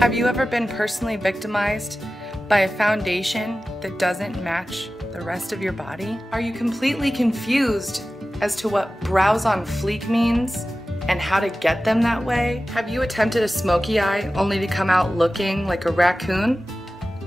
Have you ever been personally victimized by a foundation that doesn't match the rest of your body? Are you completely confused as to what brows on fleek means and how to get them that way? Have you attempted a smoky eye only to come out looking like a raccoon?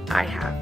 I have.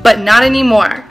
But not anymore.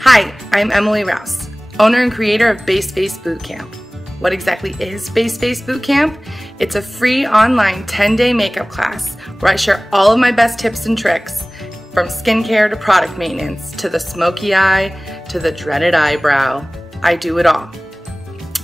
Hi, I'm Emily Rouse, owner and creator of Base Face Bootcamp. What exactly is Base Face Bootcamp? It's a free online 10-day makeup class where I share all of my best tips and tricks from skincare to product maintenance to the smoky eye to the dreaded eyebrow. I do it all.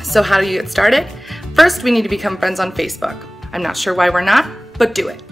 So how do you get started? First, we need to become friends on Facebook. I'm not sure why we're not, but do it.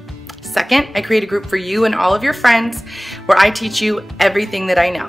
Second, I create a group for you and all of your friends where I teach you everything that I know.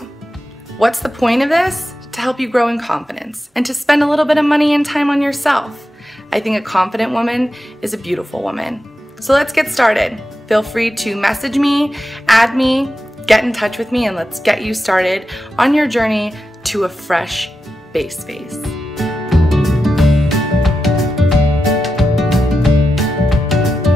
What's the point of this? To help you grow in confidence and to spend a little bit of money and time on yourself. I think a confident woman is a beautiful woman. So let's get started. Feel free to message me, add me, get in touch with me, and let's get you started on your journey to a fresh base face.